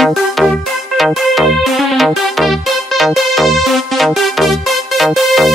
Thank you.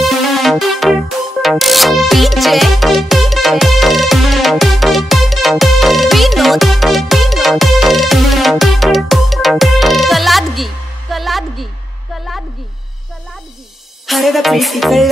ಹರದ ಪ್ರೀತಿ ಕಳ್ಳ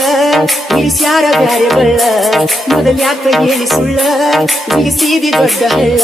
ಬಿಡಿಸ್ಯಾರ ಬ್ಯಾರೆ ಬಳ್ಳ. ಮೊದಲ್ಯಾಕ ಏನಿ ಸುಳ್ಳ ಬಿಗಿಸಿದಿ ದೊಡ್ಡ ಹಳ್ಳ.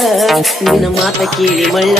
ನಿನ್ನ ಮಾತ ಕೇಳಿ ಮಳ್ಳ,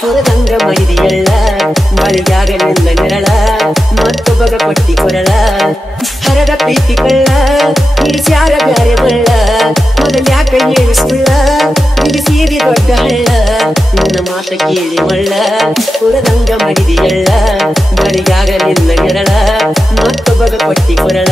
ಹೊರದಂಗ ಮಾಡಿದಿ ಎಳ್ಳ. ಮಳೆಯಾಗಲಿಲ್ಲ ನೆರಳ, ಮತ್ತೊಬ್ಬಗ ಪಟ್ಟಿ ಕೊರಳ. ಹರದ ಪ್ರೀತಿ ಕಳ್ಳ ಬಿಡಿಸ್ಯಾರ ಬ್ಯಾರೆ ಬಳ್ಳ. ಮೊದಲ್ಯಾಕ ಏನಿ ಸುಳ್ಳ ಬಿಗಿಸಿದಿ ದೊಡ್ಡ ಹಳ್ಳ ನಿನ್ನ ಮಾತ ಕೇಳಿ ಮಳ್ಳ. ಪುರದಂಗ ಮಾಡಿದಿ ಎಳ್ಳ ನಿನ್ನ ಗೆರಳ ಮತ್ತೊಬ್ಬಗ ಪಟ್ಟಿ ಕೊರಳ.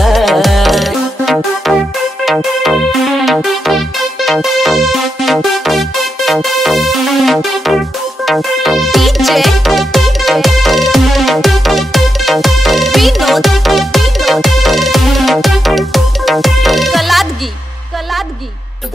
DJ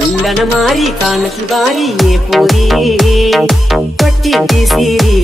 ಗುಂಡನ ಮಾರಿ ಕಾಣಸಿ ಬಾರಿ ಏ ಪೂರಿ ಪಟ್ಟಿದ್ದಿ ಸೀರಿ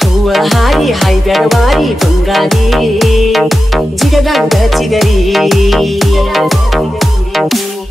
ಹೂವ ಹಾರಿ ಹಾಯ್ ಬೆಳವಾರಿ ಬಂಗಾರಿ ಜಿಗದಂಗ ಚಿಗರಿ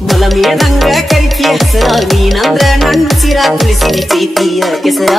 ಮಲಮೇದಂಗ ಕರಿತಿ ಹಸರ ನೀನಂದ್ರ ನನ್ನ ಸಿರ ತುಳಿಸಿದಿ ಪ್ರೀತಿಯ ಕೆಸರ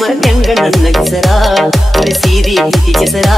ಮರತ್ಯಂಗ ನನ್ನ ಹೆಸರ ತುಳಿಸಿದಿ ಪ್ರೀತಿ ಕೆಸರ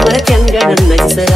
ಮರತ್ಯಂಗ ನನ್ನ ಹೆಸರ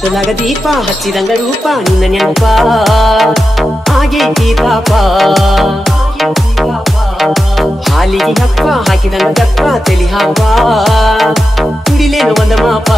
ಕುಲಗ ದೀಪ ಹಚ್ಚಿದಂಗ ರೂಪ ನಿನ್ನ ನೆನಪ ಹಾಗೆ ದೀಪಾಪ ಹಾಲಿಗೆ ಹಪ್ಪ ಹಾಕಿದಂಗ ದಪ್ಪ ತಲಿ ಹಾಪ ಕುಡಿಲೇನು ಒಂದ ಮಾಪ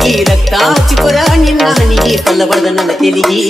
ಗುಂಡಿಗೆ ರಕ್ತ ಚಿಪುರ ನಿನ್ನ ಹನಿಗೆ ಕಲ್ಲ ಬಡದ ನನ್ನ ತೆಲಿಗಿ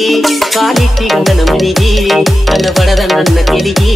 ಕಾಲಿಟ್ಟಿ ಗಂಡನ ಮನಿಗೆ ಕಲ್ಲ ಬಡದ ನನ್ನ ತೆಲಿಗಿ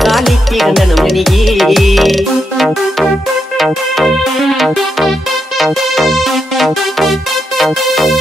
ಕಾಲಿಟ್ಟಿ ಗಂಡನ ಮನಿಗೆ. DJ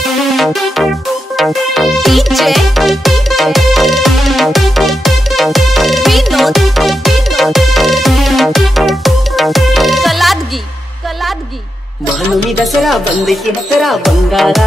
ಭಾನುಮಿ ದಸರಾ ಬಂದೈತಿ ಹತ್ತರ ಬಂಗಾರ.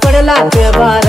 ಕೊಡಲಾಕ ಬಾರ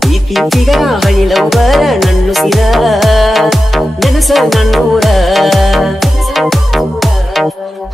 ಪ್ರೀತಿ ಬಿಗರ ಹಳಿಲವರ ನಣ್ಣು ಸಿರ. ನೆನಸ ನನ್ನೂರ.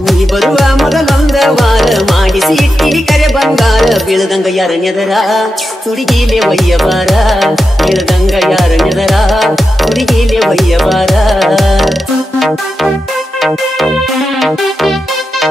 ನೀ ಬರುವ ಮೊದಲೊಂದ ವಾರ ಮಾಡಿಸಿ ಇಟ್ಟಿರಿ ಕರೆ ಬಂಗಾರ. ಬೀಳದಂಗ ಯಾರ ನೆದರ ತುಡಿಗಿಲೆ ಒಯ್ಯ ಬಾರ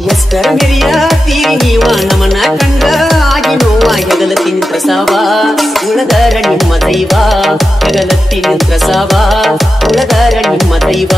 ಎಷ್ಟರ ಗೆರೆಯ ತೀರಿ ನೀವ ನಮನ ಕಂಡ? ಆಗಿ ನೋವ ಹೆಗಲತ್ತಿ ನಿಂತ್ರ ಸಾವ ಉಳದರ ನಿಮ್ಮ ದೈವ, ಹೆಗಲತ್ತಿ ನಿಂತ್ರ ಸಾವ ಉಳದರ ನಿಮ್ಮ ದೈವ.